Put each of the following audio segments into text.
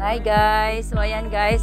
Hi guys. So ayan guys.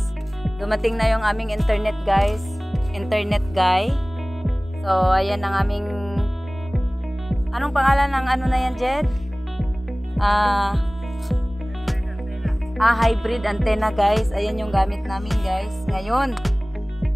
Dumating na yung aming internet guys. Internet guy. So ayan ang aming Anong pangalan ng ano na yan, Jed? Ah Ah, hybrid antenna guys. Ayan yung gamit namin guys. Ngayon,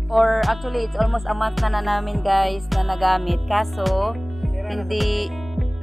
or actually it's almost a month na na namin guys na nagamit. Kaso, hindi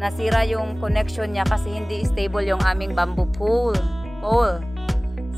nasira yung connection niya kasi hindi stable yung aming bamboo pole. pole.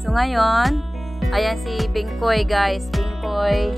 So ngayon, ayan si Bingkoy guys. Bingkoy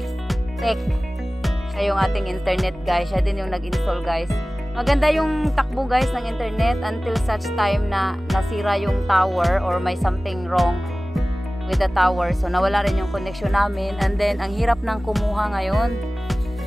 Tech. Siya yung ating internet guys. Siya din yung nag-install guys. Maganda yung takbo guys ng internet until such time na nasira yung tower or may something wrong with the tower. So nawala rin yung connection namin and then ang hirap nang kumuha ngayon.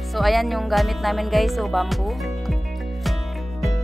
So ayan yung gamit namin guys, so bamboo.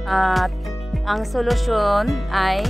At ang solusyon ay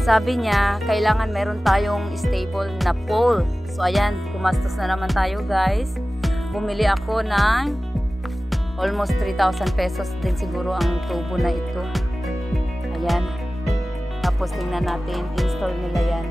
sabi niya kailangan meron tayong stable na pole. So ayan, gumastos na naman tayo guys. Bumili ako ng almost 3,000 pesos din siguro ang tubo na ito. Ayan. Tapos tingnan natin, install nila yan.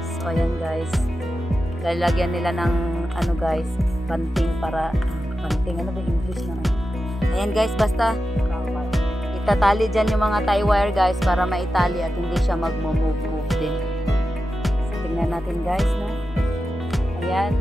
So ayan guys. Lalagyan nila ng ano guys, banting para banting ano ba English na? Ayan guys, basta itatali dyan yung mga tie wire guys para maitali at hindi siya magmo-move-move din. So, tingnan natin guys, no? Ayan.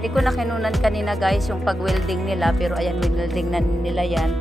Hindi ko na kinunan kanina guys yung pag-welding nila pero ayan welding na nila yan.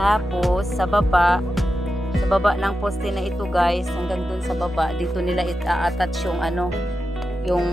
Tapos sa baba, sa baba ng poste na ito guys, hanggang dun sa baba, dito nila ita-attach yung ano, yung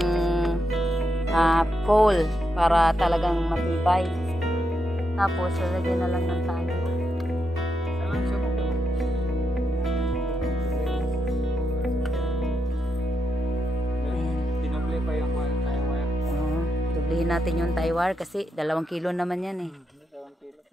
uh, pole para talagang matibay. Tapos lalagyan na lang ng tali. Natin yung tie kasi dalawang kilo naman yan eh.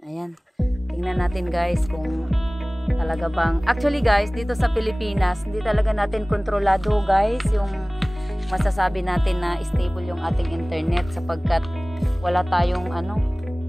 Ayan. Tingnan natin guys kung talaga bang... Actually guys, dito sa Pilipinas, hindi talaga natin kontrolado guys yung masasabi natin na stable yung ating internet sapagkat wala tayong ano,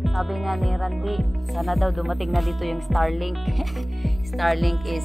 sabi nga ni Randy, sana daw dumating na dito yung Starlink. Starlink is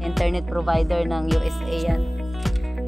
internet provider ng USA yan.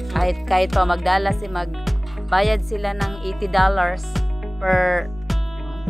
Kahit, kahit pa magdala si magbayad sila ng $80 per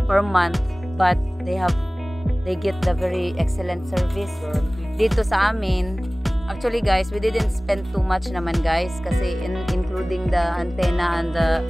per month but they have they get the very excellent service dito sa amin. Actually guys we didn't spend too much naman guys kasi in, including the antenna and the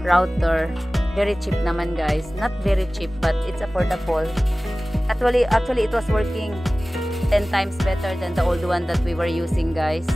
router very cheap naman guys. Not very cheap but it's affordable. Actually actually it was working 10 times better than the old one that we were using guys.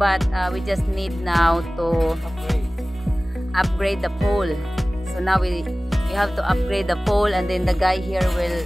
But uh, we just need now to upgrade the pole so now we we have to upgrade the pole and then the guy here will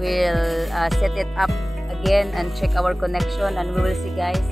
will uh, set it up again and check our connection and we will see guys.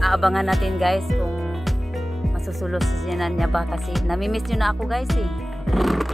Aabangan natin guys kung masusolusyonan niya ba kasi namimiss nyo na ako guys eh.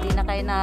Hindi na kayo na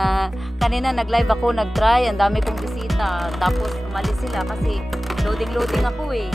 kanina nag live ako nag try ang dami kong bisita tapos umalis sila kasi loading loading ako eh.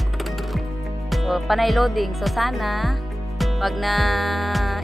So panay loading. So sana pag na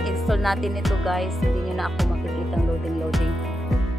install natin ito guys hindi nyo na ako makikita ang loading loading.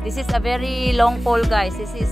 This is a very long pole guys. This is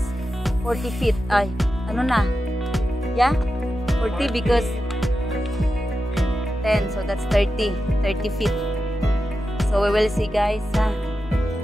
40 feet. Ay ano na? Yeah? 40 because 10 so that's 30 30 feet. So we will see guys ha?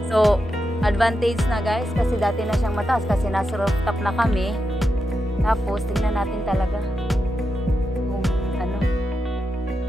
So advantage na guys kasi dati na siyang mataas kasi nasa rooftop na kami. Tapos tingnan natin talaga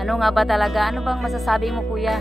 ano nga ba talaga ano bang masasabi mo kuya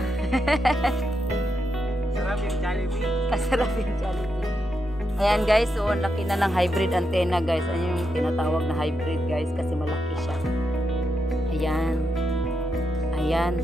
Sarap yung Jollibee. kasarap yung Jollibee ayan guys so ang laki na ng hybrid antenna guys ayan yung tinatawag na hybrid guys kasi malaki siya ayan ayan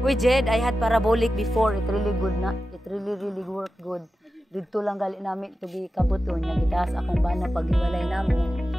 Uy, Jed, I had parabolic before. It really good na. It really, really work good. Dito lang gali namin ito gikabuto niya. Gitaas akong bana paghiwalay namin.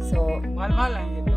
So, Mahal-mahal lang ito.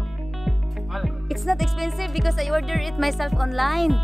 Mahal it's not expensive because I ordered it myself online.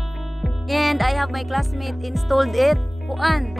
And I have my classmate installed it. Kuan.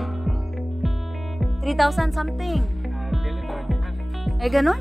3,000 something. Ay, ganun?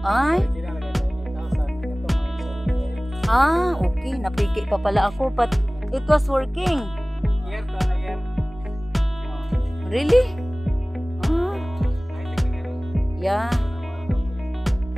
Ay, Original lang ito, 8,000. Ito mga iso. ah, okay. Napiki pa pala ako. But it was working. Really? Ah, yeah.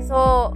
So,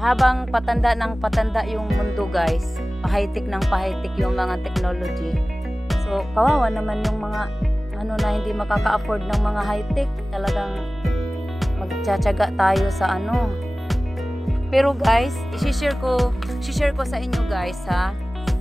habang patanda ng patanda yung mundo guys, pahitik ng pahitik yung mga technology. So, kawawa naman yung mga ano na hindi makaka-afford ng mga high-tech. Talagang magtsatsaga tayo sa ano. Pero guys, i-share ko, i-share ko sa inyo guys ha.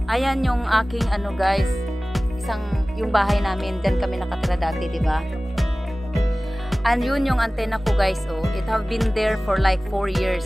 Ayan yung aking ano guys, isang yung bahay namin, diyan kami nakatira dati, di ba? And yun yung antenna ko guys, oh. It have been there for like 4 years.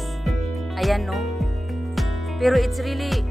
Ayan, no? Pero it's really,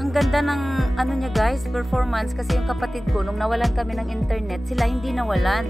ang ganda ng ano niya guys, performance. Kasi yung kapatid ko, nung nawalan kami ng internet, sila hindi nawalan.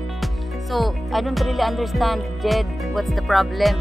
So, I don't really understand, Jed, what's the problem?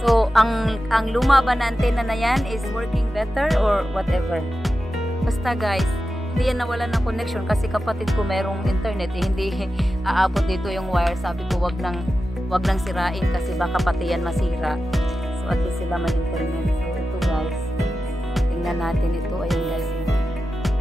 So, ang ang luma ba na antenna na yan is working better or whatever? Basta guys, hindi yan nawalan ng connection kasi kapatid ko merong internet eh, hindi aabot dito yung wire. Sabi ko wag nang wag nang sirain kasi baka pati yan masira. So at least sila may internet. So ito guys, tingnan natin ito. Ayun guys,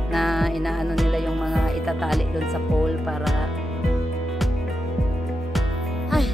na inaano nila yung mga itatali doon sa pole para ay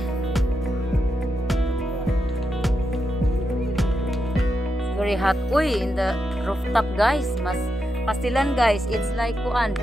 very hot. Uy, in the rooftop guys, mas pastilan guys. It's like kuan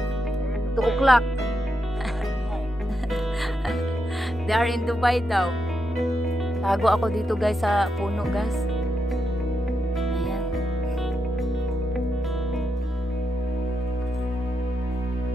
2 o'clock. They are in Dubai daw. Tago ako dito guys sa puno guys. Ayan.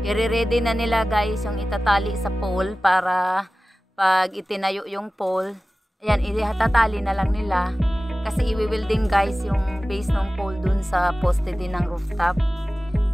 I-ready na nila guys yung itatali sa pole para pag itinayo yung pole, ayan, itatali na lang nila. Kasi i-welding guys yung base ng pole dun sa poste din ng rooftop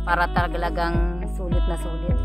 para talagang sulit na sulit.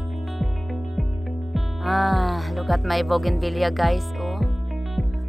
Ah, look at my bougainvillea guys, oh.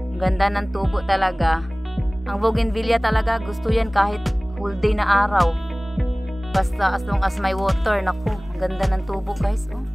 Ang ganda ng tubo talaga. Ang bougainvillea talaga, gusto yan kahit whole day na araw. Basta as long as may water, naku, ganda ng tubo guys, oh.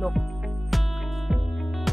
Look.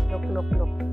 Look, look, look.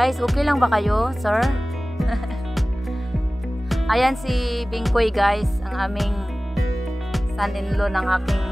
Guys. Okay lang ba kayo, sir? Ayan si Bingkoy guys, ang aming son-in-law ng aking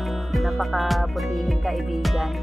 napakabutihing kaibigan.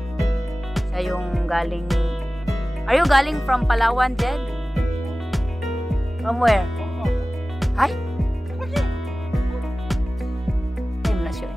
Siya yung galing... Are you galing from Palawan, Jed? From where? Ay? I'm not sure.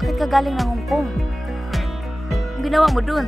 Bakit ka galing ng Hong Kong? Ginawa mo dun?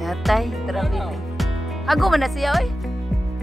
Yatay, traveling. Ago man na siya, oy.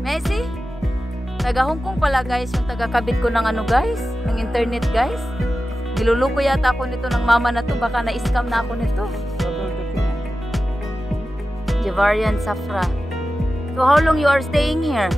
Messi? Taga Hong Kong pala guys, yung taga kabit ko ng ano guys, ng internet guys. Niluluko yata ako nito ng mama na to, baka na-scam na ako nito. Javarian Safra. So how long you are staying here?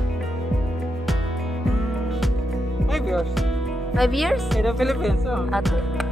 Five years. Five years? In the Philippines, oh. At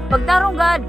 pagdarong God.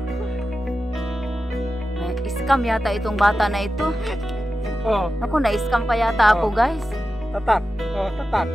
Na-scam yata itong bata na ito. Oh, Ako, na-scam pa yata ako Oh. guys. tatak. Oh, tatak.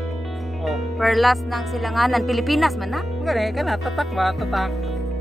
Oh. Perlas ng silanganan, Pilipinas man na. Gani, kana tatak ba? Tatak.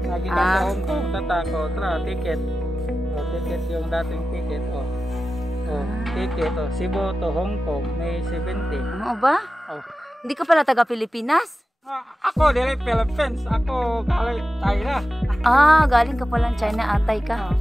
Lagi ka Ah. sa Hong Kong, tatak. Oh, tra, ticket. Oh, ticket yung dating ticket. Oh. Oh, ticket. Oh, Cebu to Hong Kong, may 70. Ano ba? Oh. Hindi ka pala taga Pilipinas? Ah, ako, dili Philippines. Ako, galit China. Ah, galing ka pala China, atay ka. Ah,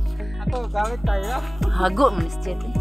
ako, galit China. Hago mo ni Jet eh.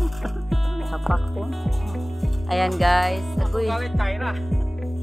Sapak ko. Ayan guys, Ako, galit China.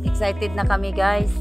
excited na kami guys.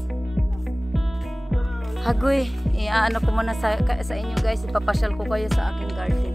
Hagoy, iaano ko muna sa, sa inyo guys, ipapasyal ko kayo sa aking garden.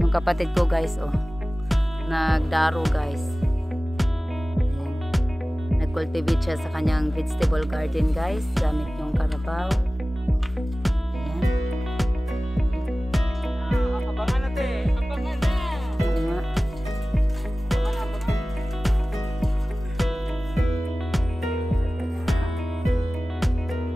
Yung kapatid ko guys, oh, nagdaro guys. Nag-cultivate siya sa kanyang vegetable garden guys, gamit yung karabaw.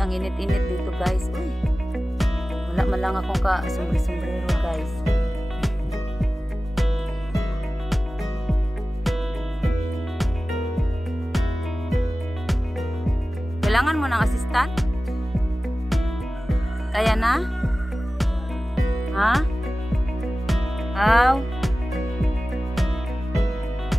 Ang init-init dito guys. Uy. Wala man lang akong ka sombrero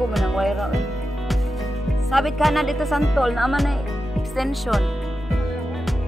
Ako man ang wire eh. Sabit ka na dito sa tol na man na extension.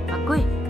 Agoy.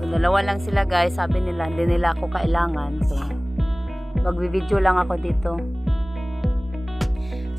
So, dalawa lang sila guys. Sabi nila, hindi nila ako kailangan. So, magvi-video lang ako dito.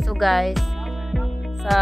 So, guys, sa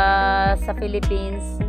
sa Philippines,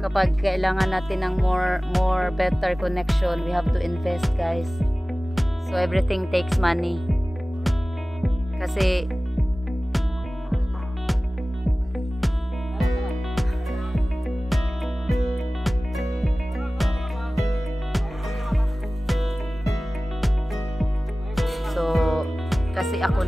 kapag kailangan natin ng more more better connection, we have to invest, guys. So, everything takes money. Kasi,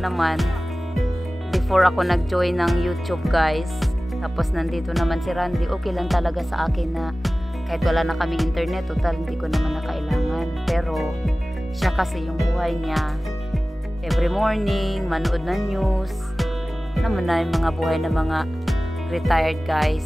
naman, before ako nag-join ng YouTube guys, tapos nandito naman si Randy, okay lang talaga sa akin na kahit wala na kaming internet, total hindi ko naman na kailangan. Pero, siya kasi yung buhay niya, every morning, manood ng news, naman na yung mga buhay ng mga retired guys.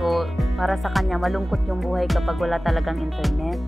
So, para sa kanya, malungkot yung buhay kapag wala talagang internet.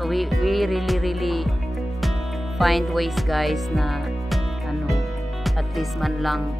So, we, we really, really find ways guys na least man lang.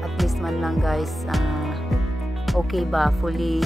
At least man lang guys ah, okay ba? Fully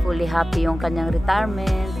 fully happy yung kanyang retirement.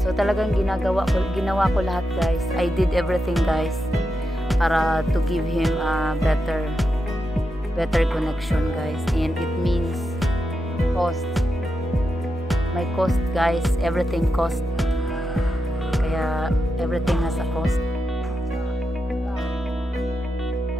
So talagang ginagawa ko ginawa ko lahat guys. I did everything guys para to give him a better better connection guys. And it means cost. May cost guys. Everything cost kaya everything has a cost.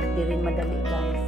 At di rin madali guys.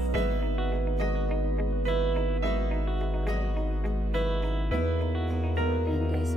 Ayun guys.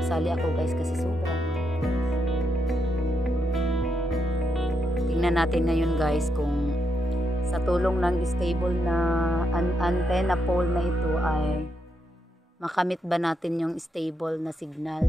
Kasali ako guys kasi sobrang tingnan natin ngayon guys kung sa tulong ng stable na an- antenna pole na ito ay makamit ba natin yung stable na signal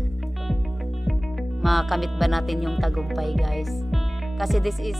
makamit ba natin yung tagumpay guys? Kasi this is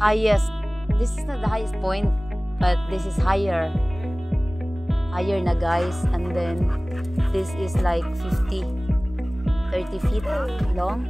highest this is not the highest point but this is higher. Higher na guys. And then this is like 50 30 feet long.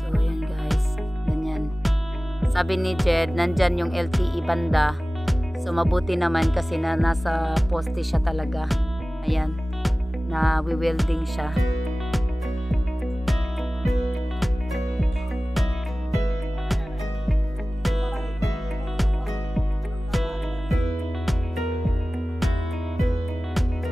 So yan guys. Ganyan. Sabi ni Jed, nandyan yung LTE banda. So, mabuti naman kasi na nasa poste siya talaga. Ayan. Na welding siya.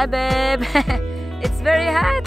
Hi babe. it's very hot.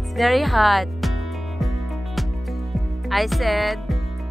It's very hot. I said,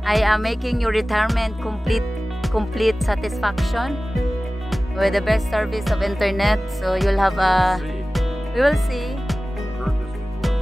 I am making your retirement complete complete satisfaction with the best service of internet. So you'll have a we will see.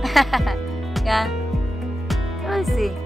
yeah. We will see.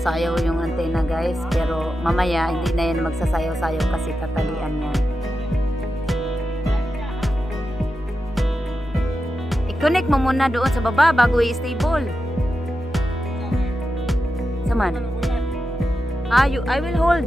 Sayo-sayo yung antena guys. Pero mamaya hindi na yan magsasayaw-sayaw kasi tatalian yan. I-connect mo muna doon sa baba bago i-stable. Saman? Ah, you, I will hold.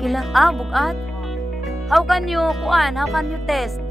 Okay lang. Ah, bukat. How can you, kuan, how can you test?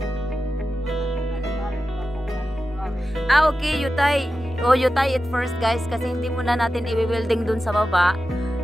Ah, okay, you tie. Oh, you tie it first, guys. Kasi hindi muna natin i-welding dun sa baba.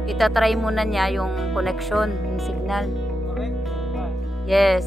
Itatry muna niya yung connection, yung signal. Yes.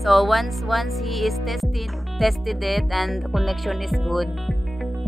So, once once he is tested, tested it and the connection is good,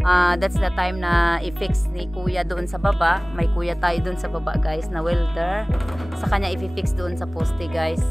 uh, that's the time na i-fix ni kuya doon sa baba. May kuya tayo doon sa baba, guys, na welder. Sa kanya i-fix doon sa poste, guys.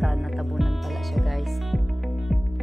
Nata natabunan pala siya, guys.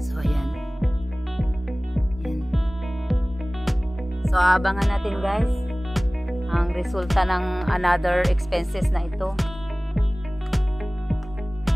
So. Ayan. So, abangan natin, guys, ang resulta ng another expenses na ito.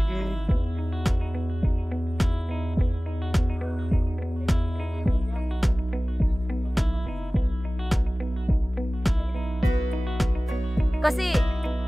Mm. Kasi,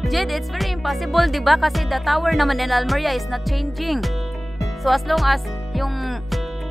Jed, it's very impossible, di ba? Kasi the tower naman in Almeria is not changing. So, as long as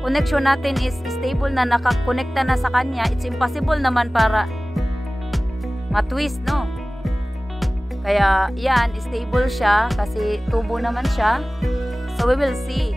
connection natin is stable na nakakonekta na sa kanya, it's impossible naman para matwist, no? Kaya, yan, stable siya kasi tubo naman siya. So, we will see.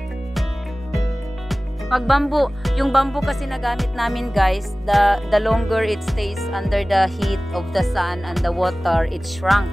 Pag bamboo, yung bamboo kasi nagamit namin guys, the, the longer it stays under the heat of the sun and the water, it shrunk.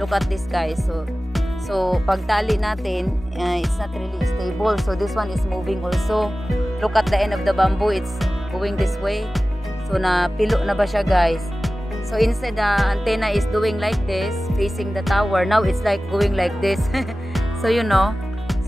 Look at this guys. So, so pag tali natin, uh, it's not really stable. So this one is moving also. Look at the end of the bamboo, it's going this way. So na pilo na ba siya guys? So instead the antenna is doing like this, facing the tower. Now it's like going like this. so you know,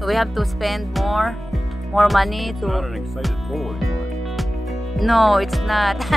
so we have to spend more more money It's to not an excited anymore. No, it's not.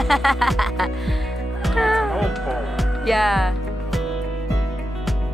Old bull. yeah.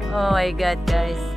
Oh my god, guys.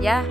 Yeah.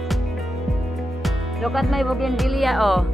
Look at my bougainvillea, oh.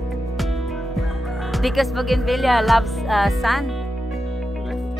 Because bougainvillea loves uh, sun.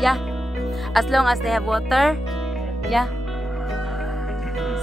Yeah. As long as they have water. Yeah.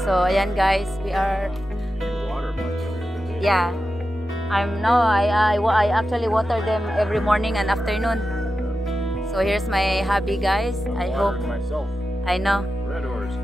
So, ayan guys, we are... Yeah. I'm no, I, I, I actually water them every morning and afternoon. So here's my hobby guys. I hope myself. I know.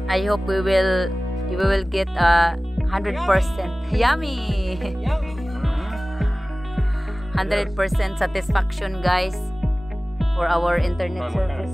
I hope we will we will get uh, 100% yummy! 100% satisfaction guys for our internet service.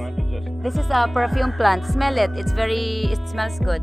This is a perfume plant. Smell it. It's very, it smells good.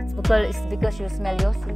It's because, it's because you smell Yossi.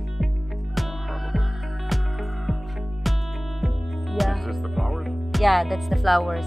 Yeah. Is this the flowers? Yeah, that's the flowers.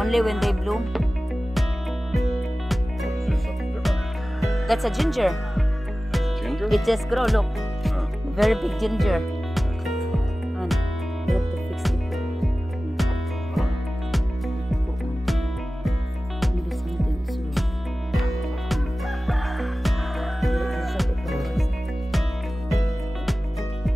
Only when they bloom. What is this? Something different? That's a ginger. Ginger? It just grow. Look, Huh. very big ginger.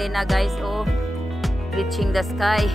Antenna guys oh reaching the sky.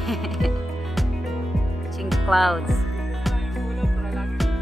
reaching clouds.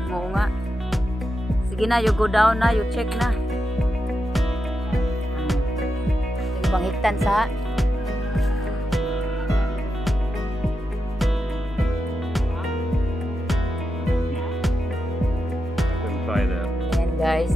Oo nga. Sige na, you go down na, you check na. Yung ibang higtan sa buy that. Ayan guys,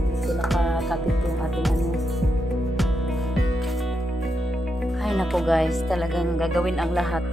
guys, talagang gagawin ang lahat.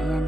Ayan.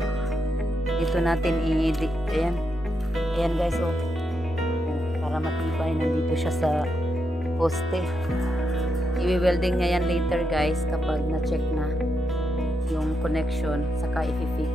Dito natin i di, ayan. Ayan guys, oh. Para matibay nandito siya sa poste. I-welding niya yan later guys kapag na-check na. yung connection saka i-fix.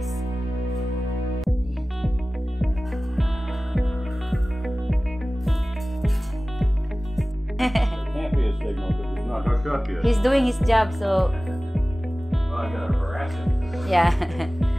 He's doing his job so Harass him. yeah.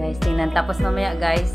Guys, tingnan. Tapos mamaya guys,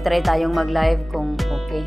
mag-try tayong mag-live kung okay.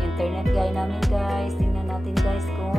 Internet guy namin guys, tingnan natin guys kung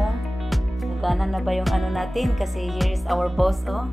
nagana na ba yung ano natin kasi here is our boss oh.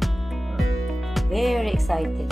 Very excited.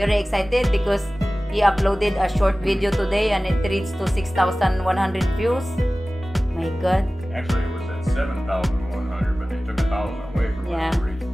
Very excited because he uploaded a short video today and it reached to 6,100 views. My God. Actually, it was at 7,100, thousand away for Yeah. whatever reason.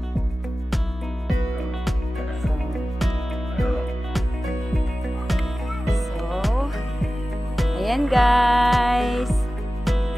Ayan guys.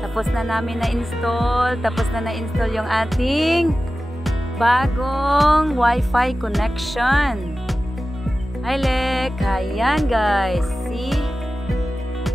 Tapos na namin na-install. Tapos na na-install yung ating bagong Wi-Fi connection. Hi, Lek. Ayan guys. See?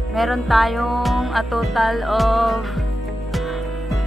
Meron tayong a total of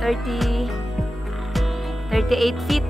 30 38 feet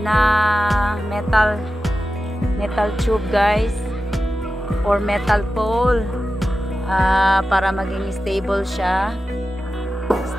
na metal metal tube guys or metal pole ah, para maging stable siya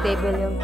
stable yung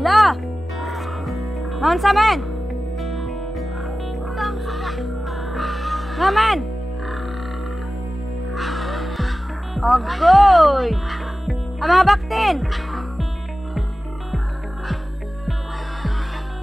Hala! Mount Saman! Naman! Agoy! Ang mga baktin!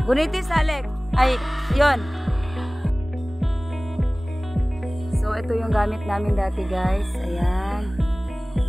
Gunitis, Alec. Ay, yon. So, ito yung gamit namin dati, guys. Ayan.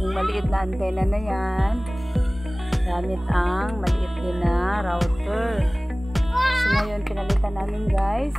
Yung maliit na antena na yan. Gamit ang maliit din na router. So, ngayon, pinalitan namin, guys.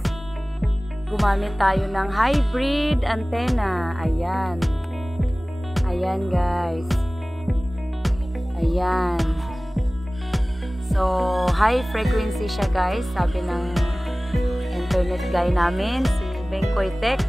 Gumamit tayo ng hybrid antenna. Ayan. Ayan, guys. Ayan. So, high frequency siya guys, sabi ng internet guy namin, si Benkoy Tech.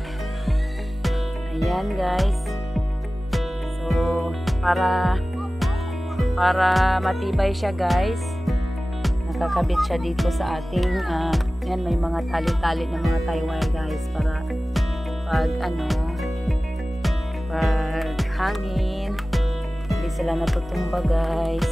Ayan guys. So, para para matibay siya guys, nakakabit siya dito sa ating, ah, yan may mga tali-tali na mga tie guys para pag ano, pag hangin, hindi sila natutumba guys.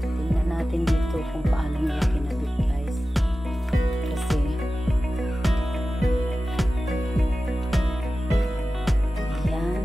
Tingnan natin dito kung paano nila kinabit guys. Kasi Ayan.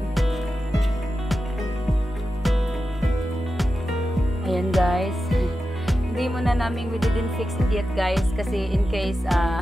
Ayan guys. Hindi mo na namin we didn't fix it yet guys kasi in case uh,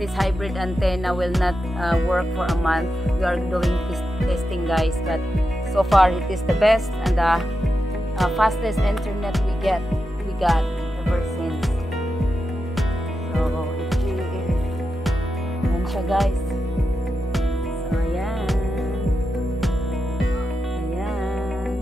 this hybrid antenna will not uh, work for a month. We are doing tes- testing guys but so far it is the best and the uh, fastest internet we get we got ever since. So it really is guys. So ayan ayan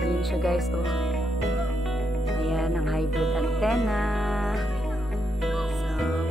yan siya guys oh. Ayan ang hybrid antenna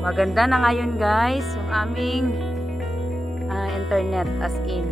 maganda na ngayon guys yung aming uh, internet as in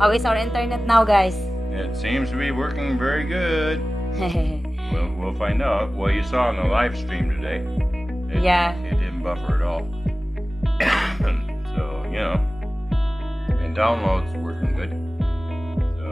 How is our internet now, guys? It seems to be working very good. We'll, we'll find out. Well, you saw on the live stream today. It, Yeah. It didn't buffer at all. so, you know. And downloads working good. So,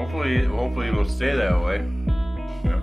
hopefully, hopefully it'll stay that way. Yeah.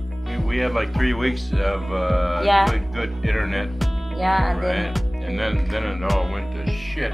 We, had like three weeks of uh, Yeah. good, good internet. yeah, and then right? And then, then it all went to shit.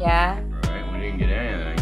yeah. Right? We didn't get anything.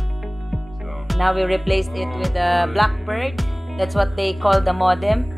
So, Now we replaced it with a Blackbird. That's what they call the modem.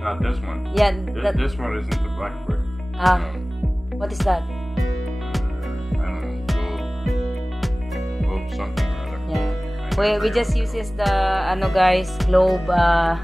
not this one. Yeah, This, that, this one isn't the blackbird. ah, Um, what is that? I don't know. Globe, globe something or other. Yeah. We, we just uses the, ano guys, globe, uh,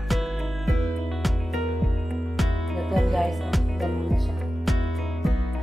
one guys, oh, ganun na siya.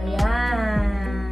Ayan.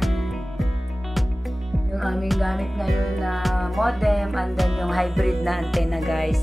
Yung aming gamit ngayon na modem and then yung hybrid na antenna guys.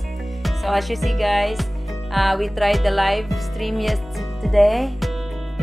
So as you see guys, uh, we tried the live stream yes today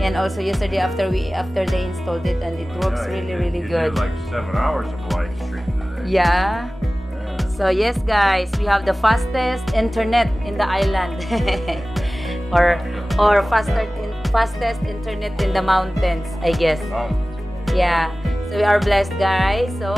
and also yesterday after we after they installed it and it works Yeah, really did- really good. Like seven hours of live stream today. Yeah. Yeah. So yes guys, we have the fastest internet in the island. or or faster in, fastest internet in the mountains, I guess. Yeah. So we are blessed guys. So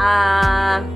um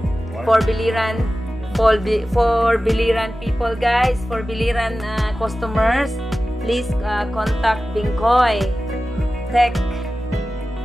for Biliran for, for Biliran people guys, for Biliran uh, customers, please uh, contact Bingkoy Tech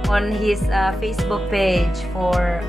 on his uh, Facebook page for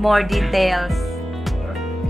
more details.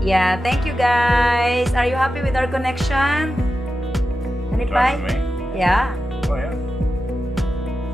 Yeah, thank you guys. Are you happy with our connection? Any talking to pie? me? Yeah. Oh yeah.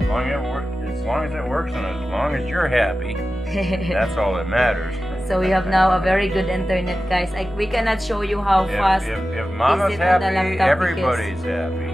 As long as it works, as long as it works, and as long as you're happy, that's all that matters. so we have now a very good internet, guys. I, we cannot show you how If, fast. if, if Mama's it on the happy, laptop everybody's happy.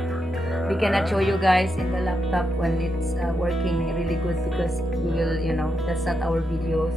we cannot show you guys in the laptop when it's uh, working really good because we will, you know, that's not our videos.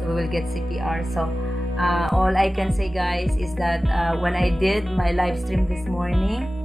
So we will get CPR. So uh, all I can say, guys, is that uh, when I did my live stream this morning,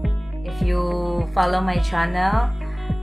if you follow my channel,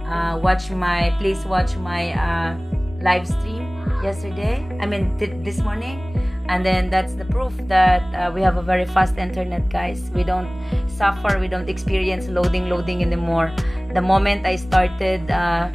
uh, watch my, please watch my uh, live stream yesterday. I mean th- this morning. And then that's the proof that uh, we have a very fast internet, guys. We don't suffer, we don't experience loading, loading anymore. The moment I started, uh,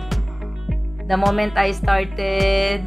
the moment I started.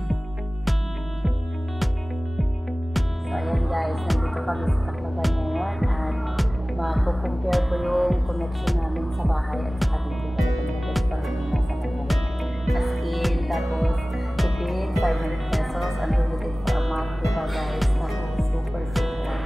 Unlimited for a month, diba guys? Tapos super super.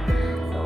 So,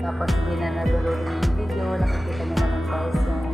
tapos hindi na nag-loading yung video, nakikita nyo naman guys yung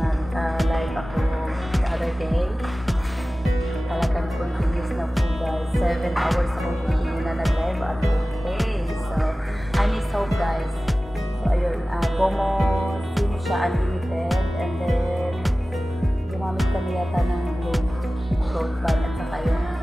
nag-live ako the other day talagang continuous na po guys. 7 hours akong continue na nag-live at okay. So, I miss hope guys. So, ayun. Uh, Gomo SIM siya unlimited and then gumamit kami yata ng broadband at saka yung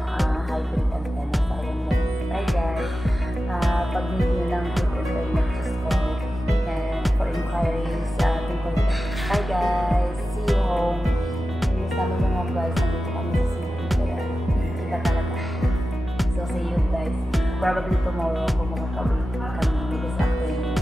guys. Probably tomorrow kung makakawin kami this afternoon.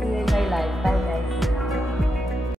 See you in my life. Bye